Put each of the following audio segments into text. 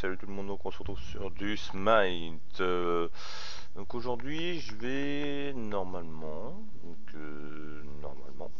salut tout le monde, donc on se retrouve sur du Smite. Euh, donc aujourd'hui je vais normalement, euh, normalement,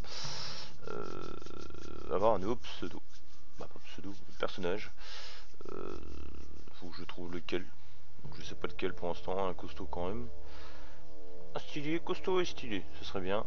euh, avoir un nouveau pseudo. Bah pas pseudo, personnage. faut que je trouve lequel. Donc, je sais pas lequel pour l'instant, un costaud quand même. Un stylé, costaud et stylé, ce serait bien.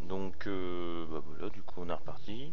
Donc bah voilà, du coup on est reparti.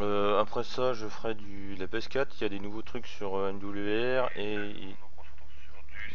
Euh, après ça, je ferai du la PS4. Il y a des nouveaux trucs sur euh, NWR et.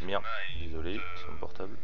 Merde, désolé, c'est mon portable.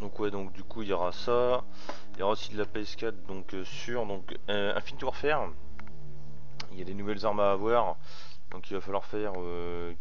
Donc ouais, donc du coup il y aura ça. Il y aura aussi de la PS4 donc euh, sur donc Infinite Warfare. Il y a des nouvelles armes à avoir. Donc il va falloir faire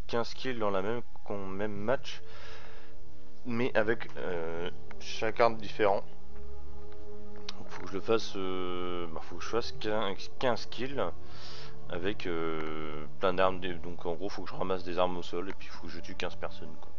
15 kills dans la même, même match. Mais avec chaque arme différent faut que je le fasse euh, bah, faut que je fasse 15, kills avec euh, plein d'armes donc en gros faut que je ramasse des armes au sol et puis faut que je tue 15 personnes quoi.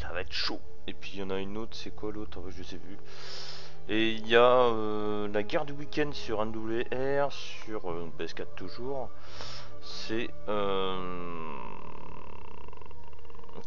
ça va être chaud. Et puis il y en a une autre c'est quoi l'autre je sais plus. Et il y a euh, la guerre du week-end sur NWR sur PS4 toujours. C'est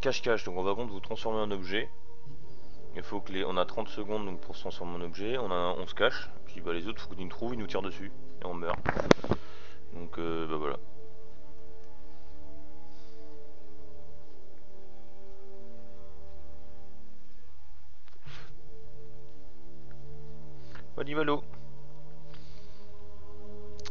cache-cache. Donc on va compte vous transformer en objet il faut que les... on a 30 secondes donc pour se transformer en objet, on, se cache, puis bah, les autres faut qu'ils nous trouvent, ils nous tirent dessus et on meurt. Donc euh, bah voilà.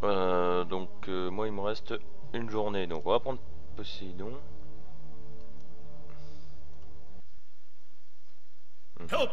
Voilà, euh, donc euh, moi il me reste une journée, donc on va prendre Poséidon. Help.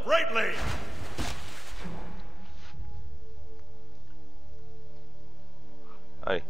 Allez,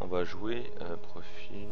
on va jouer à profil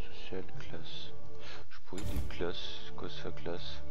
social classe. Je pourrais dire classe, quoi ça classe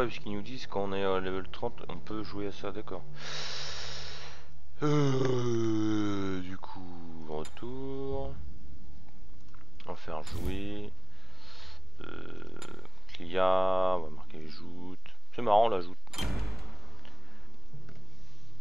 Ouais, puisqu'ils nous disent quand on est à level 30, on peut jouer à ça, d'accord. Euh, du coup, retour. On va faire jouer. Euh, on va marquer joute. C'est marrant la joute.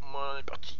Voilà, on est parti.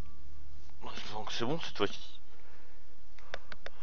Donc c'est bon cette fois-ci.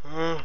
Euh.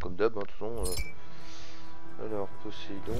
Comme d'hab, hein, de toute façon. Euh... Alors, Poséidon.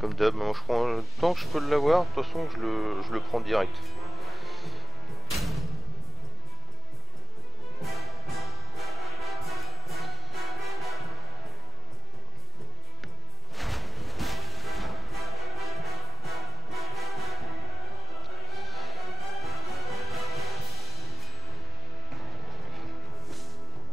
Comme d'hab, hein, je prends... tant que je peux l'avoir, de toute façon, je le, je le prends direct.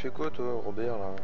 Fais quoi toi, Robert là?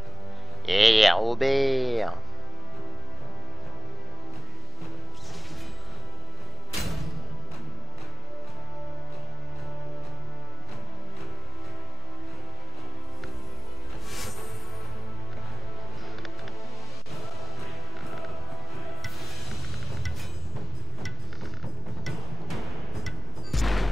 Eh, Robert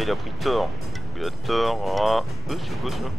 il a pris tort. Il a tort. Ah. Euh, c'est quoi ça?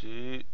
C'est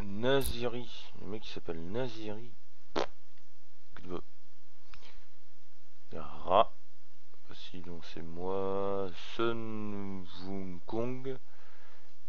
Naziri. Le mec qui s'appelle Naziri. Ra. Sinon c'est moi. Sun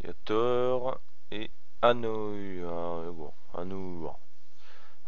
y a Thor et Anoui. Ah. Anour.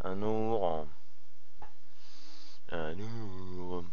Anour. Anour.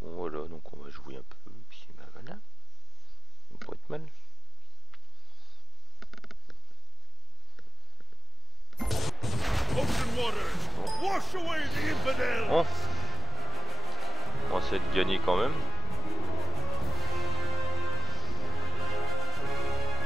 Voilà, donc on va jouer un peu, puis. Pour être mal. Bon. On va essayer de gagner quand même.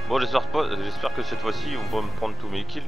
Bon j'espère pas j'espère que cette fois-ci on va me prendre tous mes kills.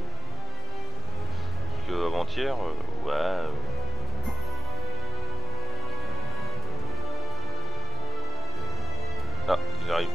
Parce que avant-hier, euh, ouais. Euh, j'arrive.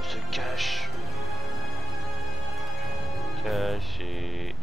On se cache. Caché.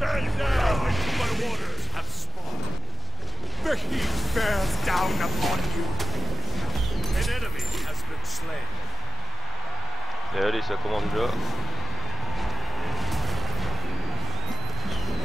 Stand down! My waters have spawned. The heat bears down upon you. An enemy has been slain. Et allez, ça commence déjà.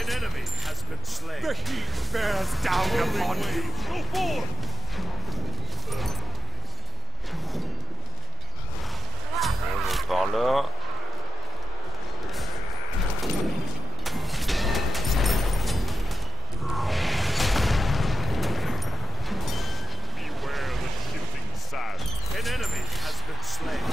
An enemy has been slain. The heat bears down upon you. Go forth! Par là.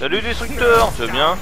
Salut destructeur, tu vas bien.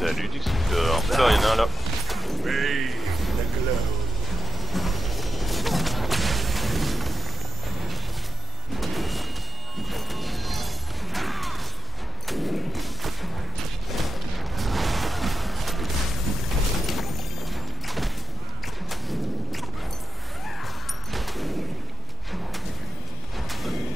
Salut destructeur. Là, il y en a un là. Obey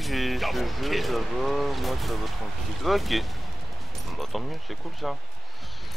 J'ai ce jeu, ça va, moi ça va tranquille. Ok. Bah tant mieux, c'est cool ça.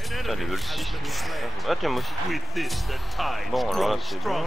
Putain, level has 6 been lui. slain. Ah tiens moi aussi. Bon alors là c'est bon.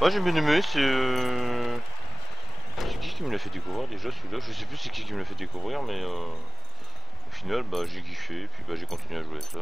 Moi j'ai bien aimé, c'est... euh, C'est qui qui me l'a fait découvrir déjà celui-là? Je sais plus c'est qui qui me l'a fait découvrir mais... Euh... Au final bah j'ai kiffé et puis bah j'ai continué à jouer à ça.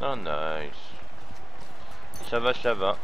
Ah nice. Ça va, ça va.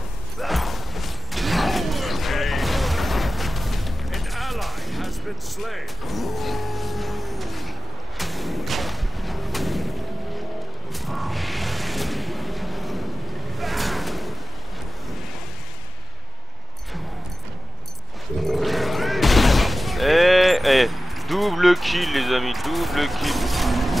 Double kill les amis, double kill.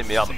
Eh merde,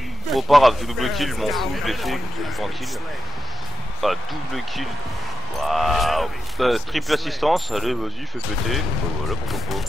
grave, double kill, je m'en fous, je l'ai fait, tranquille. Ah, double kill. Waouh. Euh, triple assistance, allez vas-y, fais péter. Bah, voilà, pourquoi.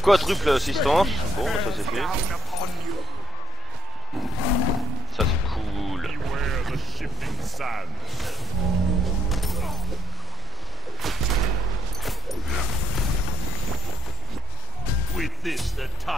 Quadruple assistance, bon, ça c'est fait. Ça c'est cool.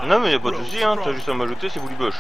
Non mais y'a pas de soucis, hein, t'as juste à m'ajouter, c'est Bully Bosch.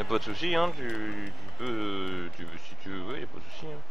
Y'a pas de soucis, hein, tu, tu peux, euh, tu veux, si tu veux, y'a pas de soucis. Hein.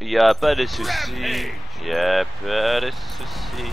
Y'a pas de soucis, y'a pas de soucis.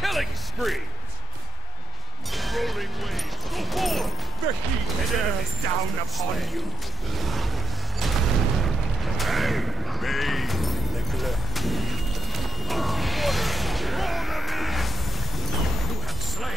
Killing spree! Rolling waves, go forth! The heat bears down upon you. Bathe the glow.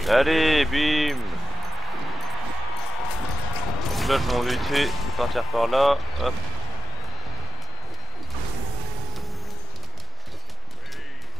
Allez, bim Donc là je vais vite fait partir par là, hop.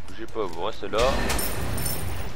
Bougez pas, vous restez là.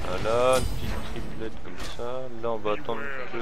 Voilà, petite triplette comme ça. Là on va attendre que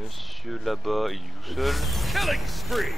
monsieur là-bas il joue seul. Killing spree!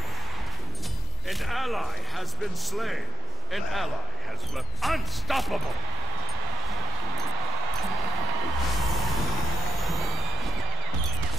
An ally has been slain. An ally has been unstoppable.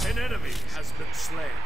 An enemy has been slain.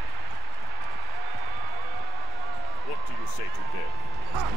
What do you say today?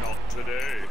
Not today.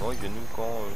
Non il nous quand euh,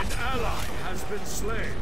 An ally has been slain.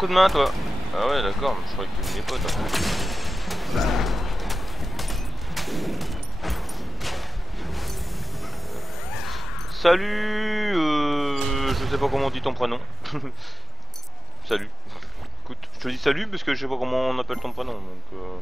Coup de main toi. Ah ouais, d'accord, je croyais que tu venais pas toi. Salut, euh, je sais pas comment on dit ton prénom. salut. Écoute, je te dis salut parce que je sais pas comment on appelle ton prénom. Donc, euh...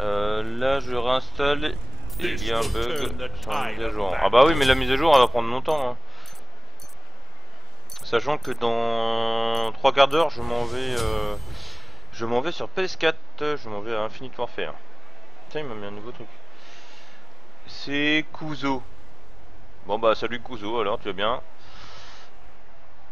Euh, là, je réinstalle. Et il y a un bug sur la mise à jour. Ah bah oui, mais la mise à jour, elle va prendre longtemps. hein. Sachant que dans trois quarts d'heure, je m'en vais, euh, je m'en vais sur PS4. Je m'en vais à Infinite Warfare. Tiens, il m'a mis un nouveau truc. C'est Kuzo. Bon bah salut Kuzo, alors tu vas bien?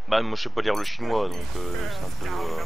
Bah moi je sais pas lire le chinois donc euh, c'est un peu... euh.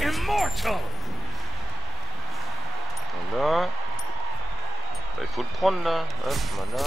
Immortal! Voilà. Il faut le prendre là. Hop, voilà.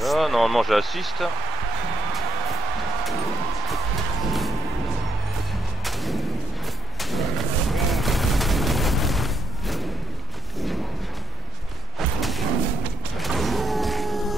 Là, normalement j'assiste.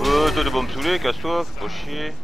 Euh, de bombes saoulées, casse-toi, fais pas chier.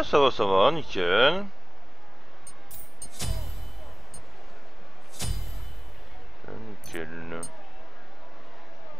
Ouais, ça va, ça va, nickel. Euh, Nickel.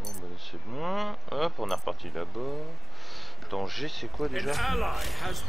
Bon bah c'est bon. Hop, on est reparti là-bas. Danger, c'est quoi An déjà ally has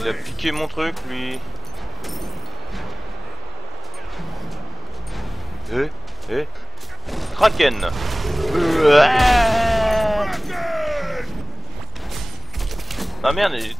Il a piqué mon truc lui. Eh Eh. Kraken. Ah. Merde il-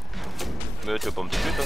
Mais tu vas pas me tuer toi.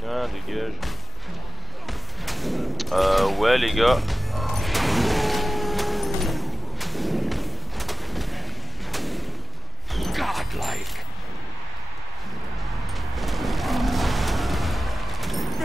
Tiens dégage. Euh ouais les gars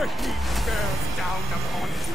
The heat bears down upon you.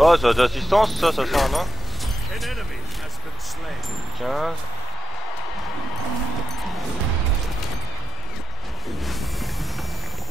Oh ça a d'assistance ça ça sert non An enemy has been slain. 15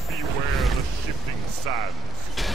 Beware the shifting sands.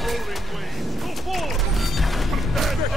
Rolling waves. Go forth.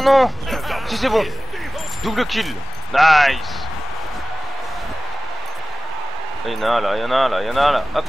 Oh non. Si c'est bon. Double kill. Nice. Il y en a là, il y en a là, il y en a là. Hop.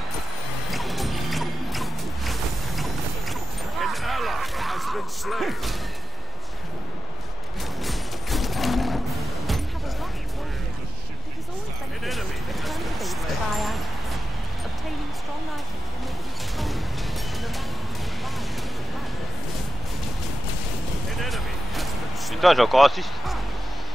Putain, j'ai encore assist.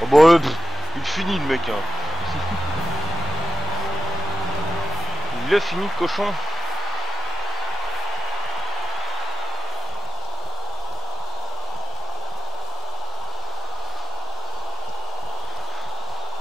Oh bah, euh, pff, il finit le mec. Hein. il l'a fini le cochon.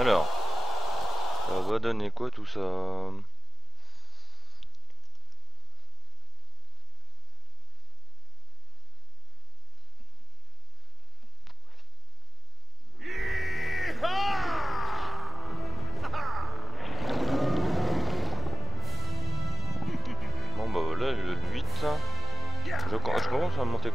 Alors, ça va donner quoi tout ça?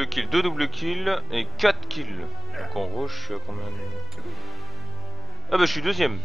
Double kill, 2 double kills et 4 kills Donc en gros je suis à combien de- Ah bah je suis deuxième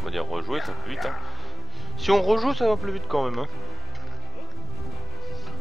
On va dire rejouer ça va plus vite hein. Si on rejoue ça va plus vite quand même hein.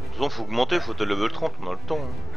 De toute façon faut augmenter, faut être level 30, on a le temps hein.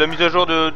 La mise à jour de,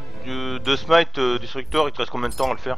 de, Smite euh, Destructor, il te reste combien de temps à le faire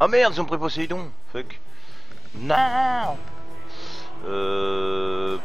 Ah merde, ils ont pris Poséidon Fuck Non Euh...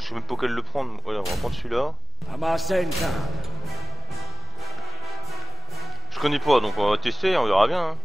Je sais même pas quel le prendre. Voilà, on va prendre celui-là. Je connais pas, donc on va tester, on verra bien. hein.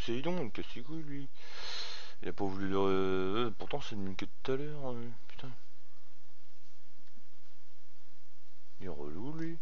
Poséidon, il casse les couilles lui. Il a pas voulu le... euh, pourtant c'est le même que tout à l'heure, euh, putain. Il est relou lui.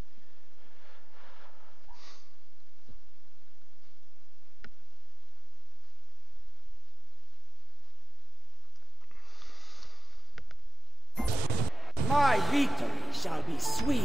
My victory shall be sweet.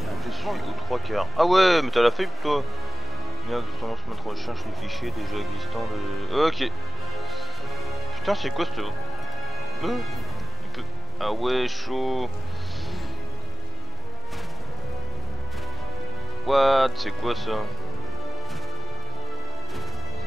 Ah ouais, mais t'as la faible toi Merde, justement, je mettre recherche les fichiers déjà existants de... Ok. Putain, c'est quoi ce... Euh. Ah ouais, chaud. What C'est quoi ça?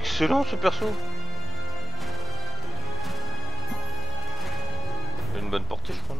Excellent ce perso une bonne portée, je crois.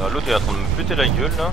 Ah, L'autre est en train de me péter la gueule là.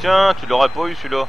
Tiens, tu l'aurais pas eu celui-là.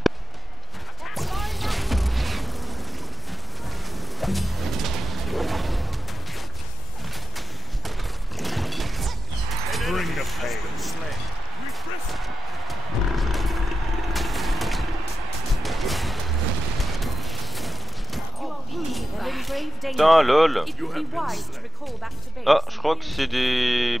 Ah, je crois que c'est des...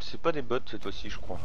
C'est pas des bots cette fois-ci, je crois.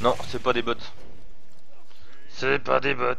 Non, c'est pas des bots. C'est pas des bots.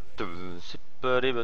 C'est pas des bots.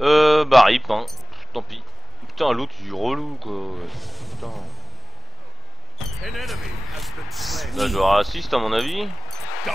euh. Bah rip, hein. Tant pis. Putain, l'autre il est relou quoi. Putain. Là, je dois assist à mon avis. Non,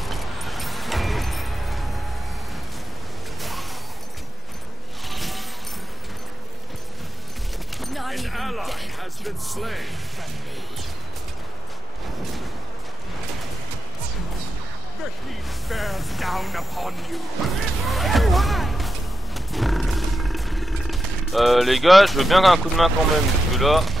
les gars, je veux bien un coup de main quand même, parce là...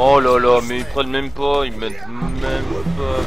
Oh là là, mais ils prennent même pas, ils mettent même pas...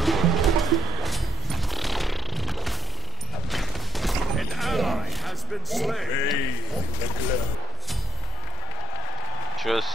Suis à 6...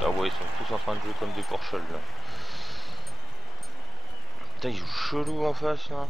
Ah ouais, ils sont tous en train de jouer comme des porchols là. Putain, ils jouent chelou en face là.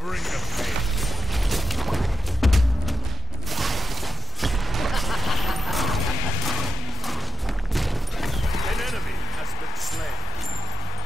Pain.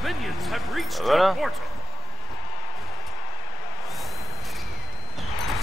Minions have reached Voilà. portal.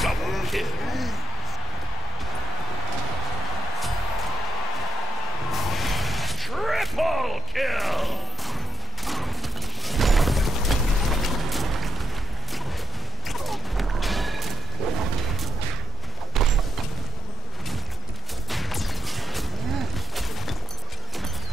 Double kill. Triple kill.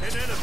An enemy has been slain.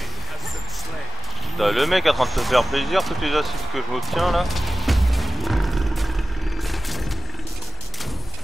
Putain, le mec est en train de se faire plaisir, toutes les assists que je m'obtiens là.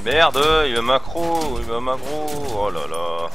Merde, il va macro, il va macro, oh là là.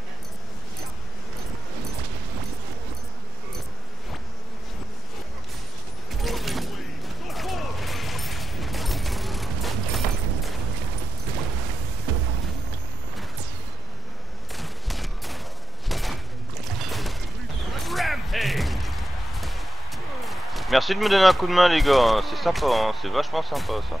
Merci de me donner un coup de main les gars, hein. c'est sympa, hein. c'est vachement sympa ça.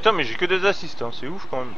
Putain mais j'ai que des assists, hein. c'est ouf quand même.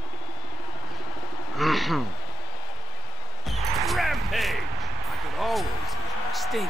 Rampage. I could always use my sting.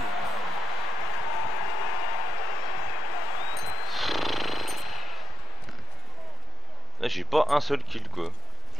Là j'ai pas un seul kill quoi.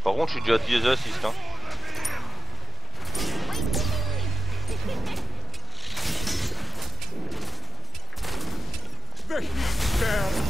Par contre je suis déjà à 10 assists hein.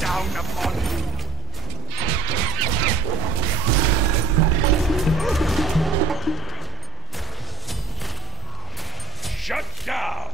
Down upon you. Shut down.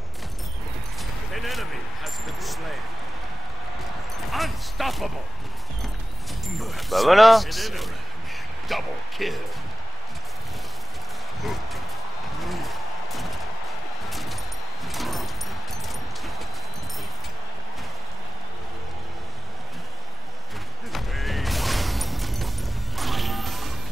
An enemy has been slain. Unstoppable. Bah voilà Double kill.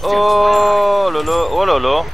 Sont. Oh là là, oh là là.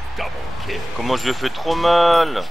Comment je lui ai fait trop mal.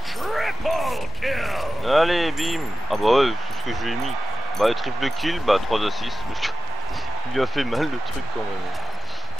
Allez, bim Ah bah ouais, c'est ce que je lui ai mis. Bah triple kill, bah 3 assists, parce que il lui a fait mal le truc quand même.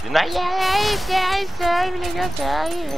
Il y en a- Aïe aïe aïe, ça arrive, ça arrive les gars, ça arrive.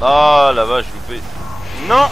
Ah la vache, loupé. Non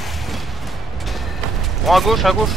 Prends à gauche, à gauche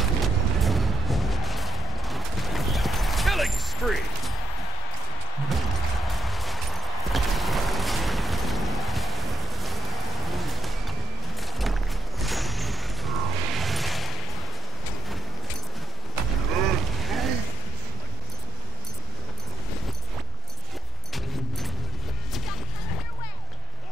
Killing spree.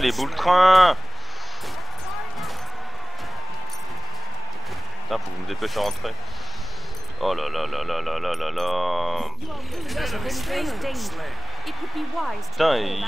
Les boules train Putain, faut que je me dépêche à rentrer. Oh là là là là là là là là. Putain, il-.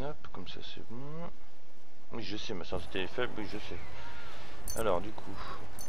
Hop, comme ça c'est bon. Oui, je sais, ma sensibilité est faible, oui, je sais. Alors, du coup. The heat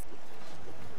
bears down upon you.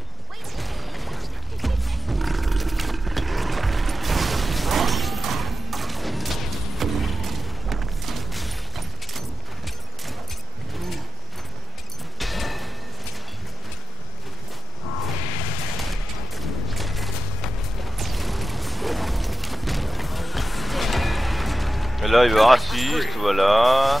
Et là, il va raciste, voilà.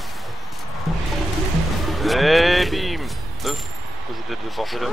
Et bim Euh, pourquoi j'ai peut-être déporté là!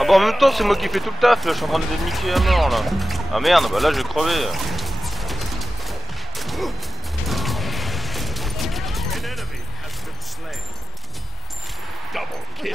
Ah bah en même temps, c'est moi qui fais tout le taf, là, je suis en train de déniquer à mort, là. Ah merde, bah là, je vais crever.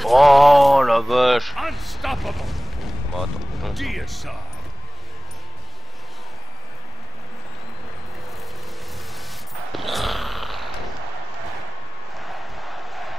Oh, la vache. Unstoppable. Bon, attends.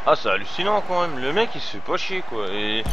Ah, c'est hallucinant, quand même. Le mec, il se fait pas chier, quoi. Et...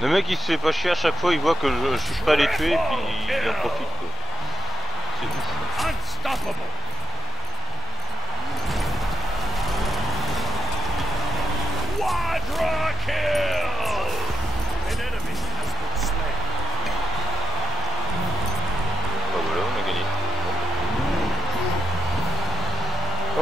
Le mec il se fait pas chier à chaque fois, il voit que je, je suis à les tuer et puis il en profite quoi. C'est.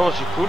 Oh c'est cool.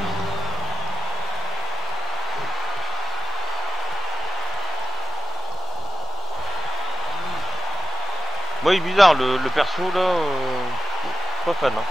Moi il est bizarre le, perso là, euh, pas fan hein.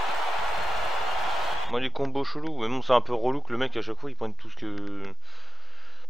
Moi les combos chelous, mais bon c'est un peu relou que le mec à chaque fois il prenne tout ce que...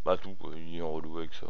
Bah tout quoi, il est en relou avec ça.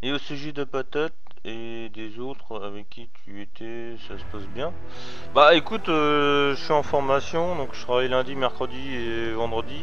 Et au sujet de Patate et des autres avec qui tu étais, ça se passe bien Bah écoute, euh, je suis en formation, donc je travaille lundi, mercredi et vendredi.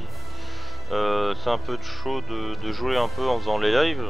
Euh, c'est un peu chaud de, de jouer un peu en faisant les lives.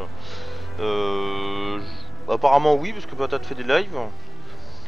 Euh, apparemment oui, parce que Patate fait des lives.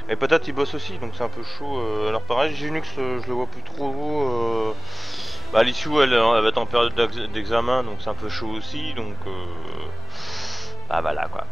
Et Patate il bosse aussi, donc c'est un peu chaud. alors pareil, Linux, euh, je le vois plus trop. Bah l'issue elle, elle va être en période d'ex- d'examen, donc c'est un peu chaud aussi. Donc bah voilà quoi.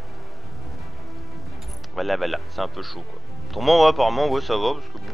Voilà voilà, c'est un peu chaud quoi. Autrement ouais, apparemment ouais ça va parce que bon.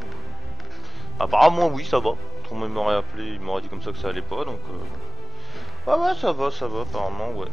Apparemment oui ça va. Autrement il m'aurait appelé, il m'aurait dit comme ça que ça allait pas donc. Euh... Ah ouais ça va, ça va apparemment ouais.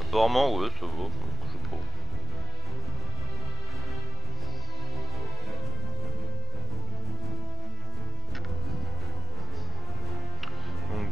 Apparemment ouais ça va,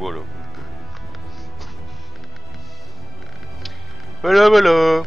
voilà. Voilà voilà.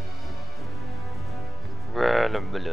Voilà voilà.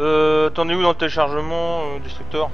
Euh, t'en es où dans le téléchargement, euh, Destructor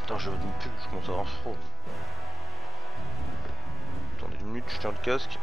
Putain, j'ai une pub, je commence à avoir froid. Attendez une minute, je tiens le casque.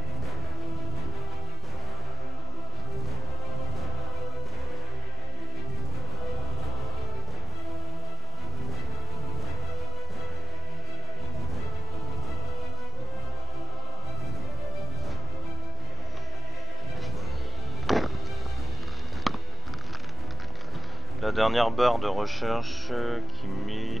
Dernière barre de recherche qui met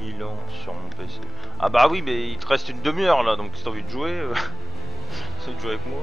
10 000 ans sur mon PC. Ah bah oui, mais il te reste une demi-heure là, donc si t'as envie de jouer, euh, de jouer avec moi.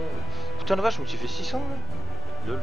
Putain la vache, je me suis fait 600 là. Lol.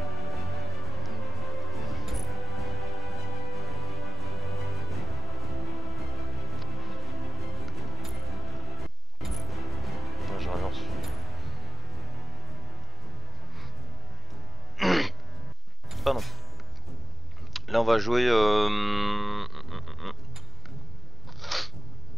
Va jouer. Euh...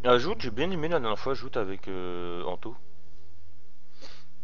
Ajoute, j'ai bien aimé la dernière fois, ajoute avec euh, Anto.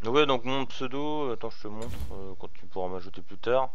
Ouais, donc mon pseudo, attends, je te montre euh, quand tu pourras m'ajouter plus tard.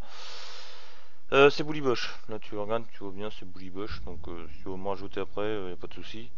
Euh, c'est Bosch. Là, tu regardes, tu vois bien, c'est Bosch. Donc, euh, si tu veux m'ajouter après, il n'y a pas de souci.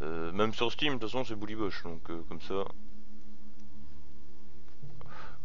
Euh, même sur Steam, de toute façon, c'est Bosch. Donc, euh, comme ça.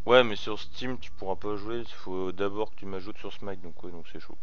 Ouais, mais sur Steam, tu pourras pas jouer. Il faut d'abord que tu m'ajoutes sur Smite. Donc, ouais, donc c'est chaud.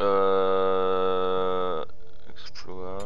Euh... Exploit.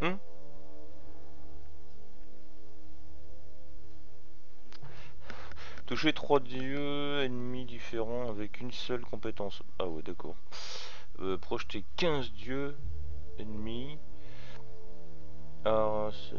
Hmm Toucher 3 dieux ennemis différents avec une seule compétence. Ah ouais, d'accord. Euh, projeter 15 dieux ennemis. Enrac-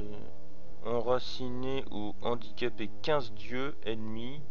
Enraciner ou handicaper 15 dieux ennemis.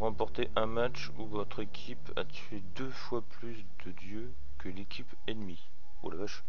Remporter un match où votre équipe a tué deux fois plus de dieux que l'équipe ennemie. Oh la vache.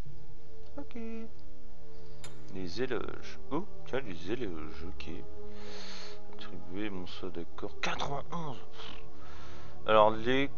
Ok. Les éloges. Oh, tiens, les éloges, ok. Attribuer mon saut d'accord. 91 Alors les...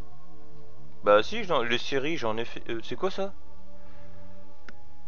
Bah si, les séries j'en ai fait... euh, c'est quoi ça?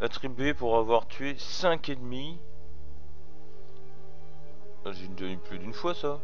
Attribué pour avoir tué 5 ennemis. Ah, J'ai déjà eu plus d'une fois ça.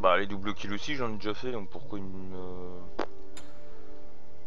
Bah les double kills aussi j'en ai déjà fait donc pourquoi il me...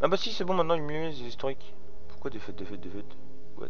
Ah bah si c'est bon maintenant il me met les historiques. Pourquoi défaite, défaite, défaite What?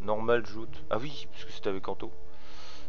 Normal joute. Ah oui parce que c'était avec Anto.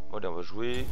Bon allez on va jouer.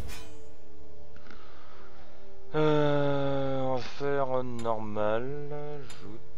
Euh, on va faire normal, joute.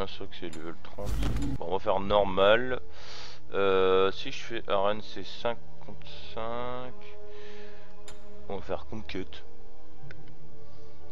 Ah, c'est que c'est level 30. Bon, on va faire normal. Euh, si je fais arène, c'est 55. On va faire conquête.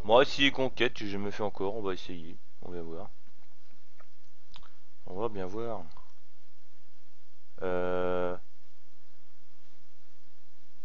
Bon, on va essayer conquête. J'ai jamais fait encore. On va essayer. On va voir. On va bien voir. Euh...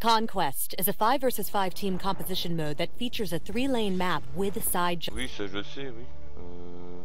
Conquest is a 5 versus 5 team composition mode that features a three lane map with side jump. Oui, ça je le sais, oui. Euh...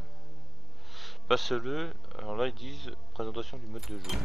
Passe-le. Alors là, ils disent présentation du mode de jeu.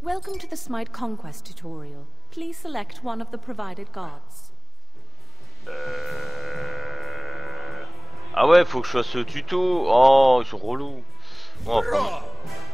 Welcome to the Smite Conquest tutorial. Please select one of the provided gods. Euh... Ah ouais, faut que je fasse ce tuto. Oh, ils sont relous. On va prendre.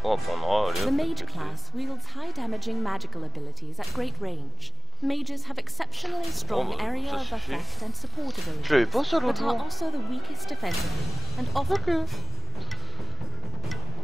On va prendre. Allez, The hop, Mage ok. class wields high damaging magical abilities at great range. Mages have exceptionally strong Oh, bah, area ça of suffit. effect and support Je l'avais abilities, pas ça but l'autre are jour. also the weakest defensively and often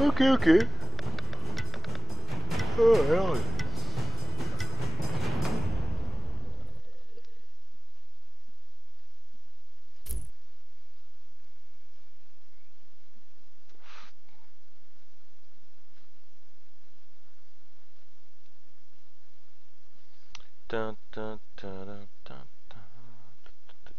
Ok, ok. Oh, alors.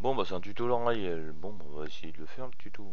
Bon bah c'est un tuto en réel. Bon bah, on va essayer de le faire le tuto.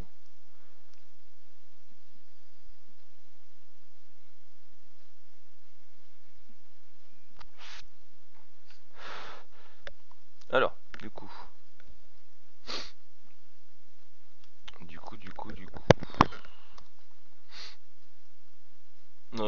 Alors, du coup.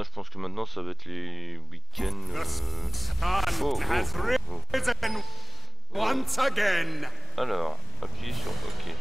Je pense que maintenant ça va être les week-ends. Euh, sun Oh, oh, oh, oh. once again. Alors, appuyez sur OK.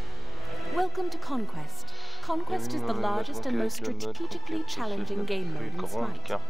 Welcome to Conquest. Conquest is the euh, largest and most conquête, le mode strategically challenging game mode in grande Smite.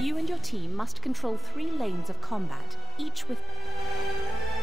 You and your team must control three lanes of combat, each with.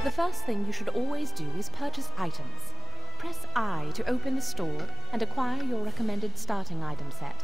The first thing you should always do is purchase items. Press I to open the store and acquire your recommended starting item set.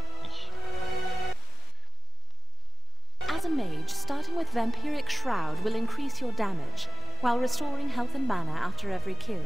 As a mage, starting with Vampiric Shroud will increase your damage, while restoring health and mana after every kill.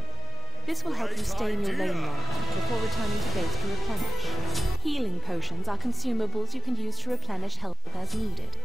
This will help you stay in your lane longer before returning to base to replenish. Healing potions are consumables you can use to replenish health as needed.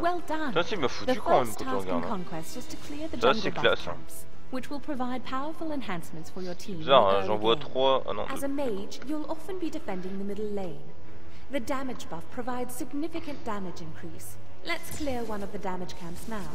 Well done! Ça, c'est m'a The foutu quand même first task in Conquest is to clear the Ça, jungle c'est buff classe, hein. camps, which will provide powerful enhancements for your team. in Bizarre, the hein, early j'en vois game. trois. Ah non, As a mage, you'll often be defending the middle lane. The damage buff provides significant damage increase, Let's clear one of the damage camps now.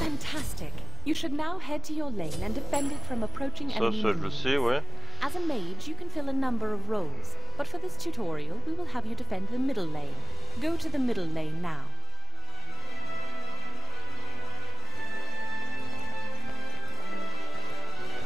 Fantastic. You should now head to your lane and defend it from approaching Ça, enemy ça, je sais, ouais. As a mage, you can fill a number of roles, but for this tutorial, we will have you defend the middle lane. Go to the middle lane now.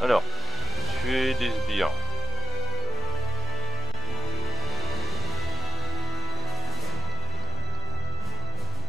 Alors, des sbires.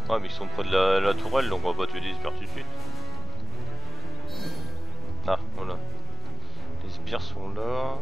Ah mais ils sont près de la, la tourelle donc on va pas tuer des sbires tout de suite. Ah voilà. Les sbires sont là.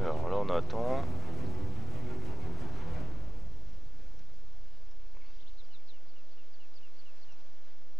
Alors là on attend.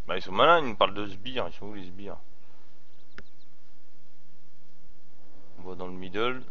Bah ils sont malins, ils me parlent de sbires, ils sont où les sbires? On va dans le middle.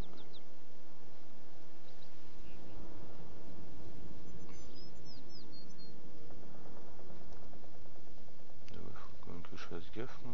Il faut quand même que je fasse gaffe. moi.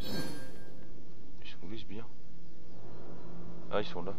Ils sont- les sbires Ah, ils sont là.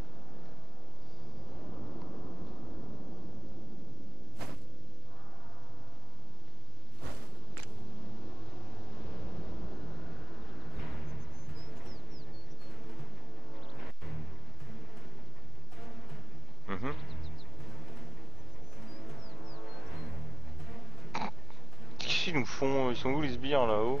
Font Ils sont où les sbires là-haut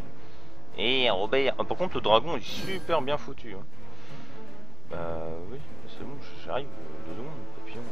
Eh Robert ah, Par contre le dragon est super bien foutu. hein. Bah oui, c'est bon, j'arrive. euh, Dedans, le papillon.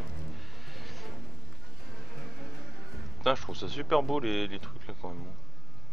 Putain, je trouve ça super beau les, les trucs là quand même. hein.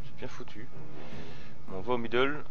C'est bien foutu. On va au middle.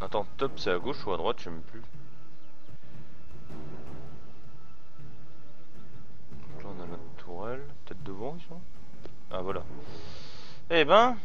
Attends, top c'est à gauche ou à droite, je sais même plus. Donc là on a notre tourelle. Peut-être devant ils sont? Ah voilà. Eh ben,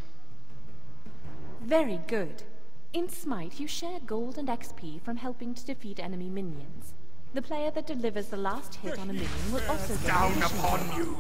Very good. In Smite, you share gold and XP from helping to defeat enemy minions. The player that delivers the last hit on a minion will also get Down an upon gold. you!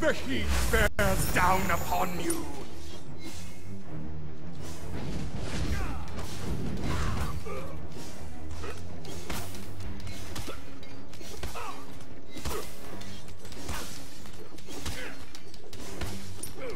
The heat bears down upon you!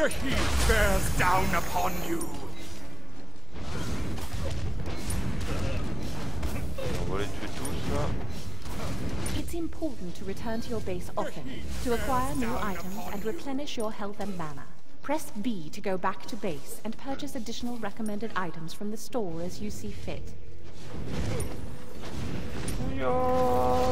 The heat bears down upon you! on va les tuer tous. It's important to return to your base often to acquire new items and replenish your health and mana. Press B to go back to base and purchase additional recommended items from the store as you see fit.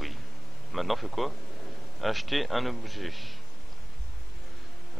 Oui. Maintenant, fais quoi Acheter un objet.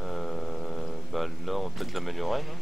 Euh, bah là, on va peut-être l'améliorer. non?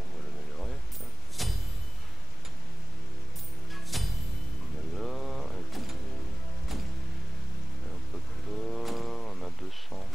On va l'améliorer. Voilà. et on peut pas. On a 200.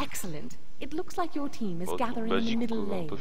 Excellent. It looks like your team is gathering in the middle lane. peut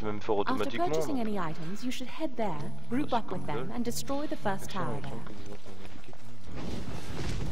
After purchasing any items, you should head there, group up with them, and destroy the first tower there.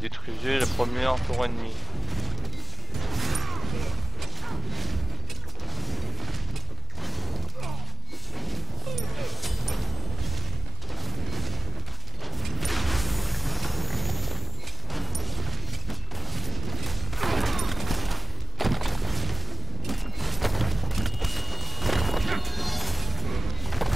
Détruisez la première tour ennemie.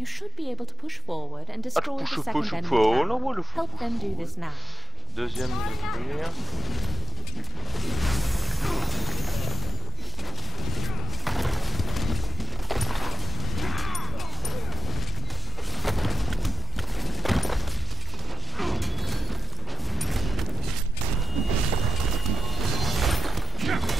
You should be able to push forward and ah, destroy push, the second enemy tower. là, ouais, le Help them do this now. Deuxième détruire.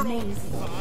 Amazing.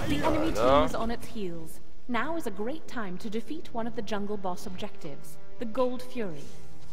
The enemy team is on its heels. Now is a great time to defeat one of the jungle boss objectives, the Gold Fury.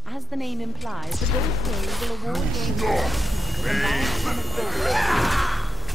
As the name implies, the Gold Fury will award your entire team with a large sum of gold.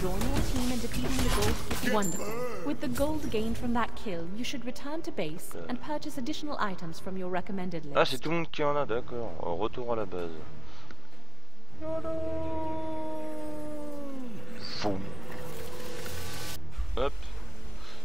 Join your team in defeating the Gold Fury. Wonderful. With the gold gained from that kill, you should return to base and purchase additional items from your recommended list. Ah, c'est tout le monde qui en a, d'accord. Retour à la base. Foum. Hop.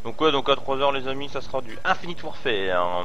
Donc ouais, donc à 3h les amis, ça sera du Infinite Warfare.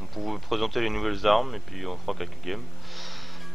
On peut vous présenter les nouvelles armes et puis on fera quelques games.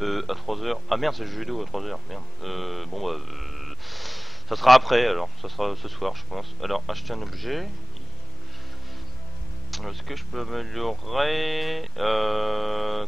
Euh, à 3h. Ah merde, c'est le jeu vidéo à 3h. Merde. Euh, bon bah... euh, ça sera après alors, ça sera ce soir je pense. Alors, acheter un objet. Est-ce que je peux améliorer euh...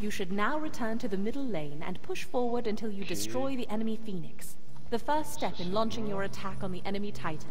You should now return to the middle lane and push forward until you destroy the enemy Phoenix. The first step in launching your attack on the enemy Titan.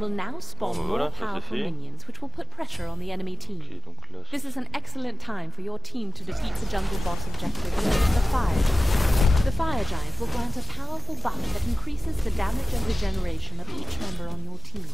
Will now spawn more voilà, ça, powerful minions, which will put pressure on the enemy team. Ok, donc là, This is an excellent time for your team to defeat the jungle boss objective the Fire Giant. The Fire Giant will grant a powerful buff that increases the damage and regeneration of each member on your team.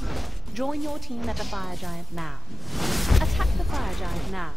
Join your team at the Fire Giant now. Attack the Fire Giant now.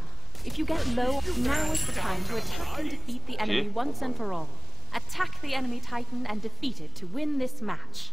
If you get low, now is the time to attack and defeat the enemy Okay. once and for all. Attack the enemy Titan and defeat it to win this match.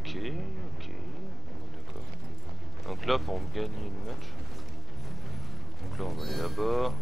Ok, ok, d'accord. Donc là, pour gagner le match, donc là, on va aller là-bas.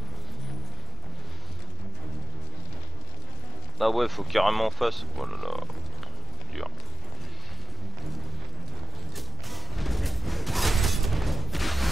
Ah ouais, faut carrément en face. Oh là là, dur.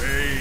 Hey,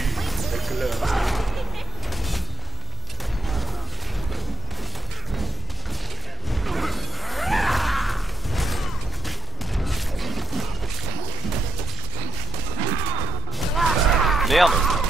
Merde Mort.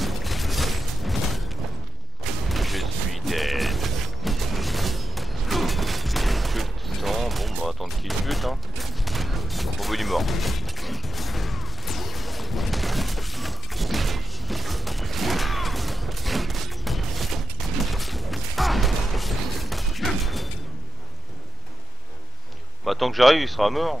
Tant que j'arrive, il sera mort.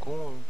Cons. eux.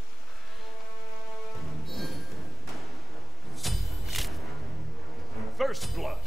First blood.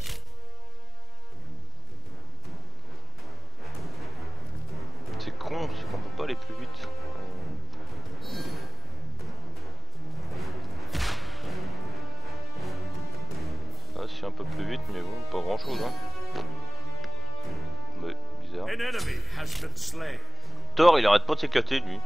Pas de s'éclater, lui.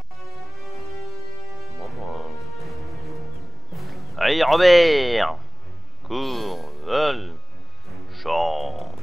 Bon, bah. Allez, Robert Cours, vole, chante.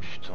Putain.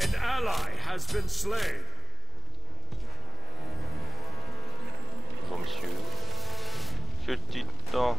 An ally has been slain. Bonjour, monsieur. Monsieur le titan.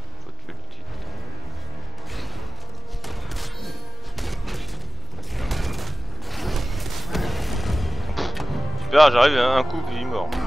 Super, j'arrive à un coup, il est mort. Par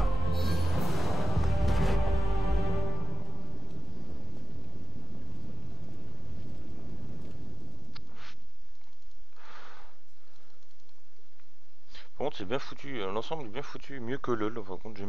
contre, c'est bien foutu. L'ensemble est bien foutu. Mieux que LoL. Par contre, j'aime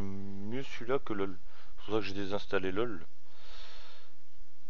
mieux celui-là que LoL. C'est pour ça que j'ai désinstallé LoL.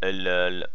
LL.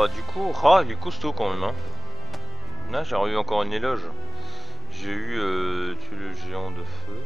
Bah du coup, Ra il est costaud quand même hein. Là j'ai eu encore une éloge. J'ai eu euh, tuer le géant de feu.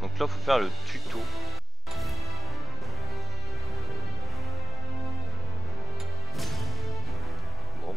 Donc là, faut faire le tuto. Bah.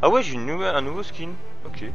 Ah ouais, j'ai un nouveau skin. Ok.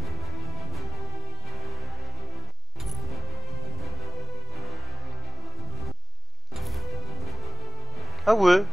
Ah ouais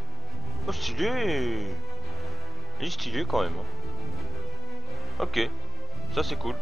Oh stylé Il est stylé quand même. hein. Ok, ça c'est cool.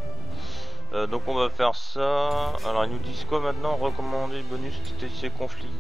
Euh, donc on va faire ça. Alors ils nous disent quoi maintenant? Recommander bonus TTC conflit.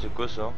C'est quoi ça?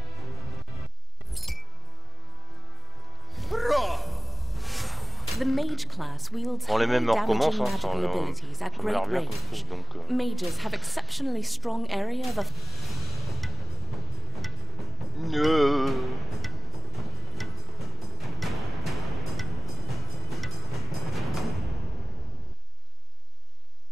The mage class wields On les highly même recommence hein, sans m'a great l'air bien donc... euh,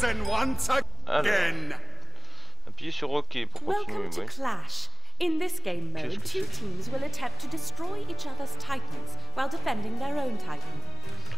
has risen once again. appuyez sur OK pour continuer. Welcome to. Clash. In this game mode, two teams will attempt to destroy each other's titans while defending their own titan.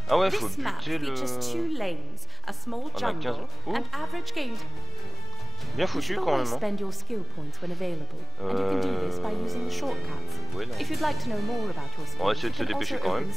Ah ouais, faut This map buter le... features two lanes, a small On a 15. jungle, Ouh. and average game. Bien foutu should quand always même. spend your skill points when available, and you can do this by using the shortcuts. Ouais, non. If you'd like to know more about your skills, On va essayer de you se can dépêcher also quand open même.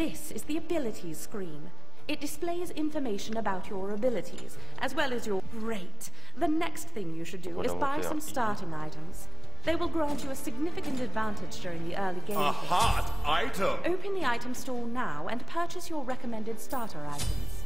The skills screen. This is the abilities screen. It displays information about your abilities, as well as your... Great! The next thing you should do is buy some starting items. They will grant you a significant advantage during the early game. A phase. hot item. Open the item store now and purchase your recommended starter items.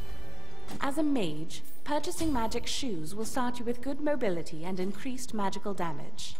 As a mage, purchasing magic shoes will start you with good mobility and increased magical damage.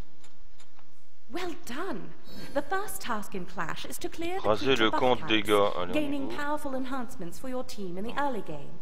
Well done! The first task in Clash is to clear the Raser le compte caps, dégâts. Allez, gaining powerful enhancements for your team in the early game.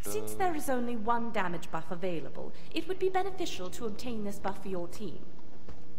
Since there is only one damage buff available, it would be beneficial to obtain this buff for your team.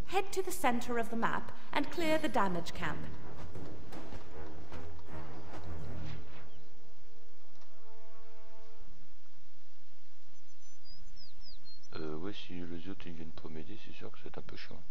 Head to the center of the map and clear the damage camp. Euh, ouais, si les autres ils viennent pas m'aider, c'est sûr que c'est un peu chiant.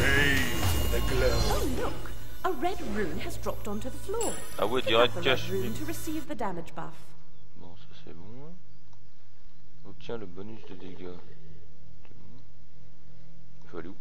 Bathe the glow. Oh, look! A red rune has dropped onto the floor. Ah ouais, Pick up direct the rune to receive the damage buff. Bon, ça c'est bon. Obtient le bonus de dégâts. C'est bon. Il faut aller où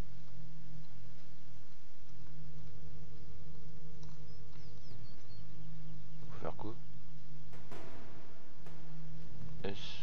faire quoi? S.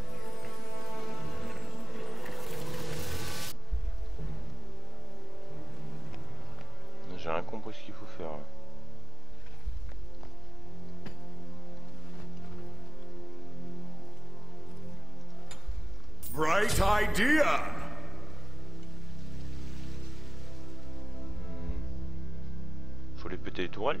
Faut les péter les tourelles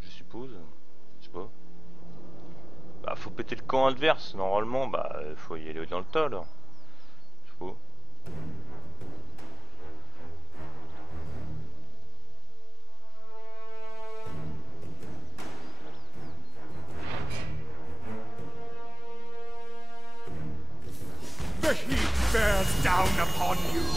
Je sais. Je suppose. Bah faut péter le camp adverse. Normalement, bah faut y aller dans le tas là.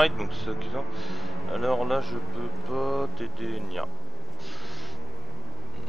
Direct donc ça. Alors là je peux pas t'aider Nia.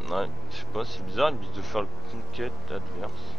Ouais, je sais pas, c'est bizarre, disent de faire le conquête adverse.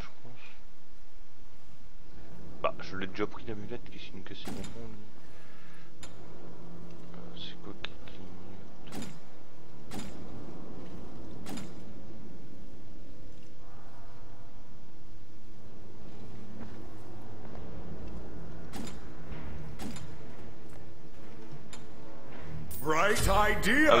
Idea!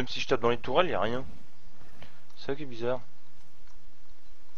Même si je tape dans les tourelles, y a rien. C'est ça qui est bizarre.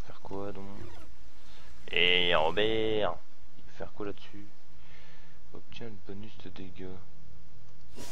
Faire quoi donc? Et Robert Il Faire quoi là-dessus? Obtient le bonus de dégâts. Je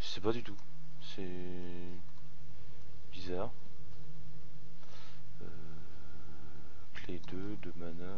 sais pas du tout. C'est bizarre. Euh, clé 2 de mana.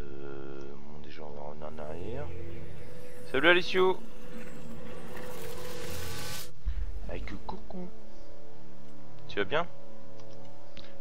Euh, déjà on va revenir en arrière. Salut Alessio Avec coucou Tu vas bien?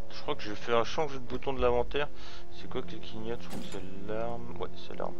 Je crois que je vais faire un change de bouton de l'inventaire. C'est quoi que les clignotes Je crois que c'est l'arme. Ouais, c'est l'arme.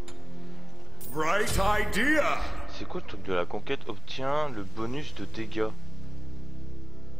Bright idea! C'est quoi le truc de la conquête? Obtient le bonus de dégâts.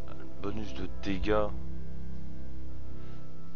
Le bonus de dégâts.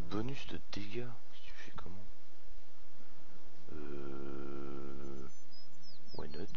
Bonus de dégâts Tu fais comment Euh... Why not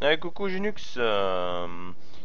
Eh coucou Junux euh,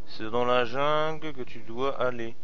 C'est dans la jungle que tu dois aller.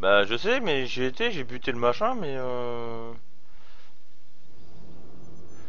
Bah je sais mais j'y étais, j'ai buté le machin mais euh...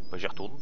Bah j'y retourne.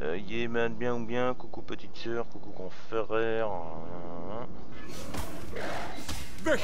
Euh, Yéman, bien ou bien, coucou petite sœur, coucou confrère. hein. You!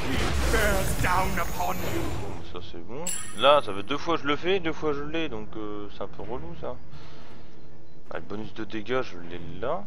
Ça c'est bon. Là, ça fait deux fois je le fais, deux fois je l'ai, donc euh, c'est un peu relou ça. Le bonus de dégâts, je l'ai là.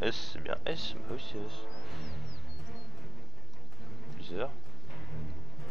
S, c'est bien S, bah oui c'est S. Bizarre.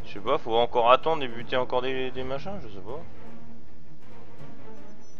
Je sais pas, faut encore attendre et buter encore des, des machins, je sais pas.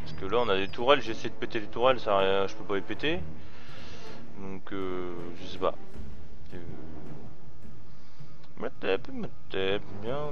Parce que là on a des tourelles, j'essaie de péter les tourelles, ça, euh, je peux pas les péter. Donc euh, je sais pas. Euh... Tape, bien,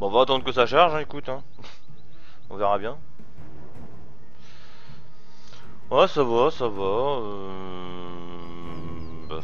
Bon, on va attendre que ça charge, hein, écoute. Hein. on verra bien. Ouais, ça va, ça va. euh, bah,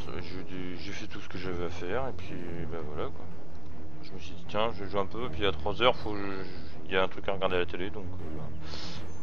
j'ai fait tout ce que j'avais à faire, et puis bah voilà quoi. Je me suis dit, tiens, je jouer un peu, puis à 3h, faut il y a un truc à regarder à la télé, donc euh,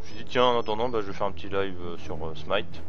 je me suis dit, tiens, en attendant, bah, je vais faire un petit live euh, sur Smite.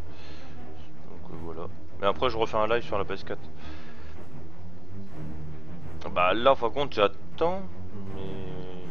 Donc voilà. Mais après, je refais un live sur la PS4. Bah là, par contre, j'attends, mais.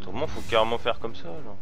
Autrement, faut carrément faire comme ça, là.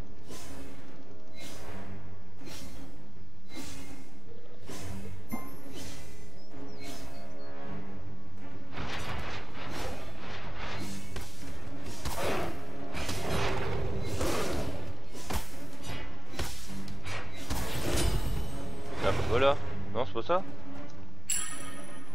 Ah bah voilà. Non, c'est pas ça.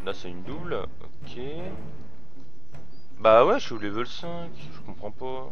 Là, c'est une double. Bah ouais, je suis au level 5. Je comprends pas.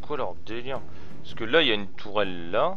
quoi leur délire? Parce que là, il y a une tourelle là.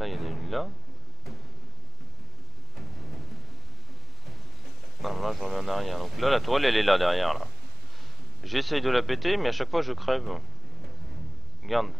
Là, il y en a une là. Non, là, je reviens en arrière. Donc là, la tourelle, elle est là, derrière, là. J'essaye de la péter, mais à chaque fois, je crève. Regarde.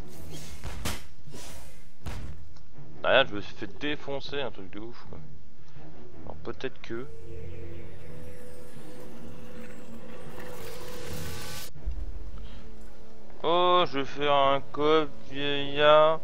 Regarde, je me fait défoncer, un truc de ouf, quoi. Alors peut-être que... Oh, je vais faire un code via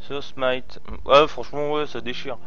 sur Smite. Ouais, franchement, ouais, ça déchire.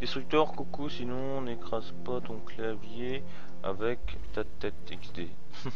Destructeur, coucou, sinon on n'écrase pas ton clavier avec ta tête XD.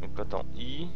Donc attends, I.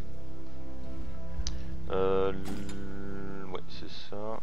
Euh, l- ouais, c'est ça.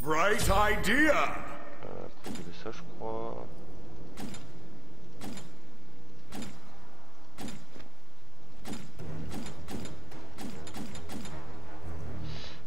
Bright idea! Euh, ça, je crois.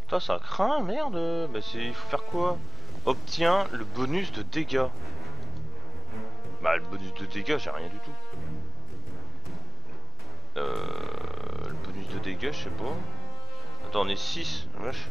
Putain, ça craint, merde. Bah, c'est. Il faut faire quoi? Obtient le bonus de dégâts. Bah, le bonus de dégâts, j'ai rien du tout. Euh. Le bonus de dégâts, je sais pas. Attends, on est 6. Vache.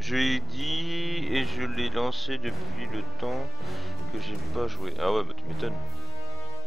Je l'ai dit et je l'ai lancé depuis le temps que j'ai pas joué. Ah ouais, bah tu m'étonnes.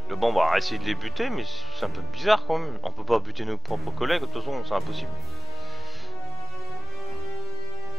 Bon, on va essayer de les buter, mais c'est un peu bizarre quand même. On peut pas buter nos propres collègues, de toute façon, c'est impossible.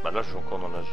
Bah là, je suis encore dans la zone.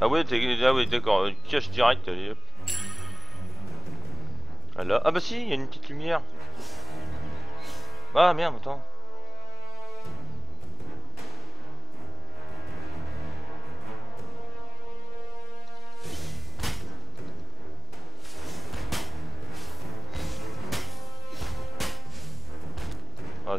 Ah ouais, ah d'accord, euh, cache direct, allez. Ah là, ah bah si, il y a une petite lumière. Ah merde, attends.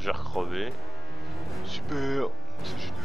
J'ai recrevé. Super, c'est génial.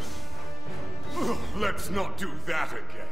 Ugh, Let's not do that again.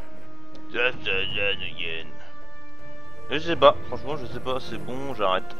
Just again, again. Je sais pas, franchement, je sais pas, c'est bon, j'arrête.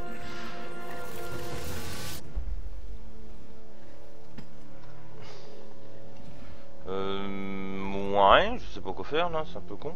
Euh. Ouais, je sais pas quoi faire là, c'est un peu con.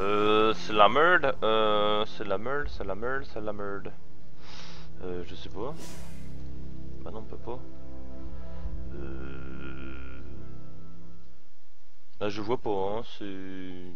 Euh. C'est la merde, euh. C'est la merde, c'est la merde, c'est la merde. Euh. Je sais pas. Bah non, on peut pas. Euh. Là, je vois pas, hein, c'est.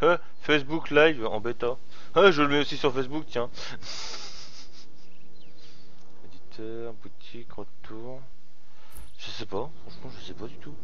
Euh, Facebook Live en bêta. Ah, je le mets aussi sur Facebook, tiens. Éditeur, boutique, retour. Je sais pas, franchement, je sais pas du tout.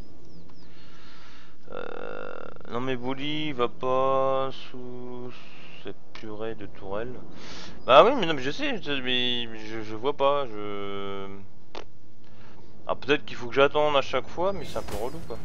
Euh, non, mais Bully va pas sous purée de tourelle. Bah oui, mais non, mais je sais, mais je, vois pas, je. Ah, peut-être qu'il faut que j'attende à chaque fois, mais c'est un peu relou quoi.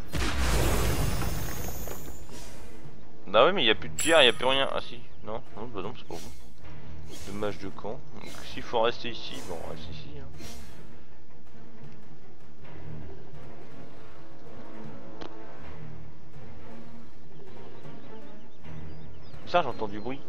Bah oui, mais il y a plus de pierre, il y a plus rien. Ah si, non, non, bah non, c'est pas bon. Dommage de camp. Donc s'il faut rester ici, bon, on reste ici. hein. Ça, j'entends du bruit.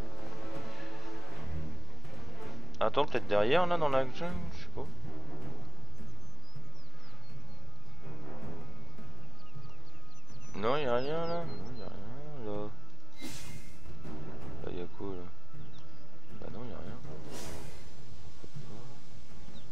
Attends, peut-être derrière, là, dans la jungle, je sais pas. Non, y a rien là. Non, y a rien là. Là, y a quoi là? Bah non, y a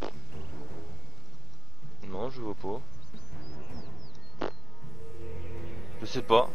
rien. Non, je vois pas. Je sais pas.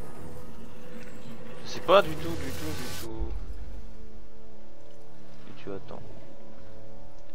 Je sais pas du tout, du tout, du tout. Et tu attends.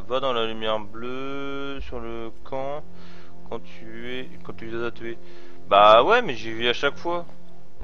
Va dans la lumière bleue sur le camp quand tu es quand tu les as tués. Bah ouais, mais j'ai vu à chaque fois.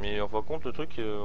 Mais en fin de compte, le truc, euh,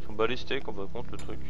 ils sont steaks en fin de compte, le truc.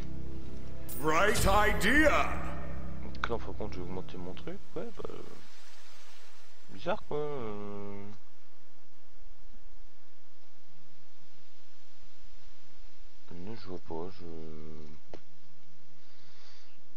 Bright idea! Donc là, en fin de compte, j'ai augmenté mon truc. Ouais, bah. Bizarre quoi. euh. Non, je vois pas, je.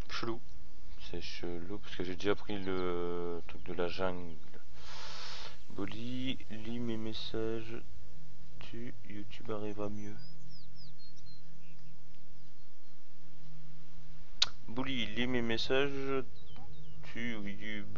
Chelou. C'est chelou parce que j'ai déjà pris le truc de la jungle. Bolly, lis mes messages. Tu, YouTube arrivera mieux. Bolly, lis mes messages. Tu, YouTube.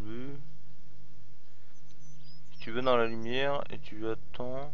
dans la lumière et tu attends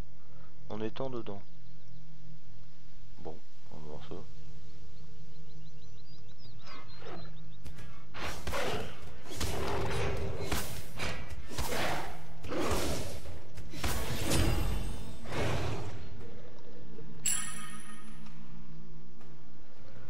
en étant dedans.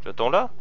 J'attends là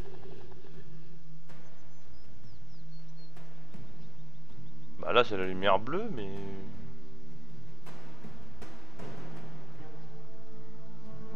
Bah là c'est la lumière bleue mais...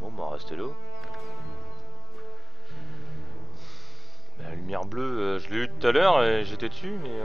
Bon bah restez là. La lumière bleue, euh, je l'ai eu tout à l'heure et j'étais dessus mais...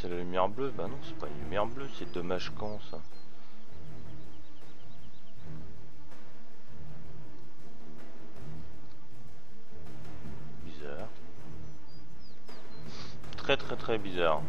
c'est la lumière bleue. Bah non c'est pas une lumière bleue, c'est dommage quand ça. Bizarre. Très très très bizarre.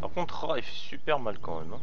Par contre, il fait super mal quand même. hein.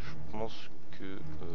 Je pense que... euh,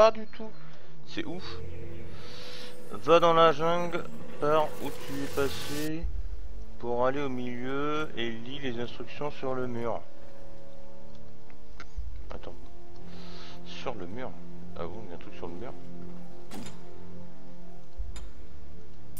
pas du tout. C'est ouf. Va dans la jungle par où tu es passé pour aller au milieu et lis les instructions sur le mur. Attends. Sur le mur Ah bon, il y a un truc sur le mur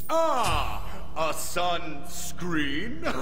Ah, a sun screen.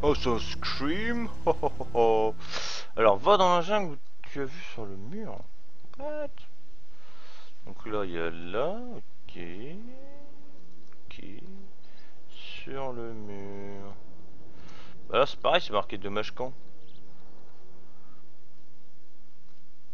Oh, ça scream Oh, oh, oh, oh. Alors, va dans la jungle où tu as vu sur le mur. What Donc là, il y a là. Ok. Ok. Sur le mur. Bah là, c'est pareil, c'est marqué dommage quand.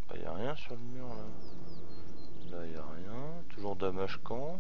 Bah, il y a rien sur le mur là. Là, y a rien. Toujours dommage quand.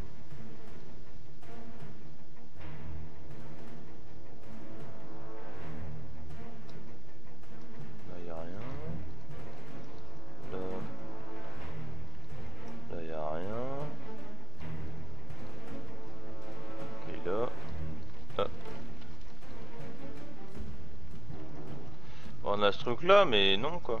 Truc là, mais non quoi.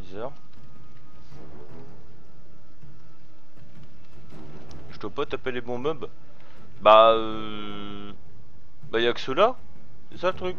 Bizarre. Je dois pas taper les bons mobs. Bah, euh... bah y a que ceux-là. C'est ça le truc.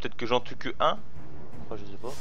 Peut-être que j'en tue que un. Je sais pas.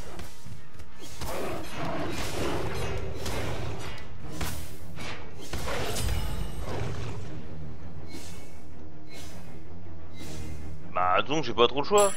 Bah donc j'ai pas trop le choix.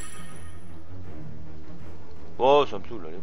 Oh ça me saoule, allez.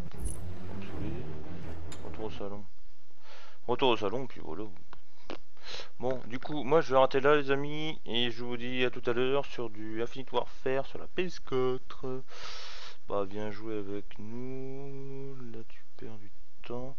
Retour au salon. Retour au salon, puis voilà. Bon, du coup, moi je vais arrêter là les amis, et je vous dis à tout à l'heure sur du Infinite Warfare sur la PS4. Bah viens jouer avec nous, là tu perds du temps.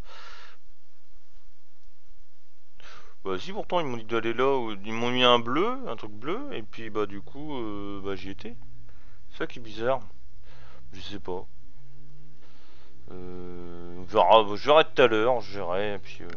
Bah si pourtant ils m'ont dit d'aller là, où ils m'ont mis un bleu, un truc bleu, et puis bah du coup, euh, bah j'y étais. C'est ça qui est bizarre. Je sais pas. Euh, verra, je verrai tout à l'heure, je verrai, puis... Euh...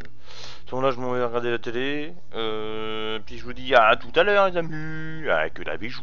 façon, là, je m'en vais regarder la télé. Euh, puis je vous dis à tout à l'heure, les amis, avec la bijou.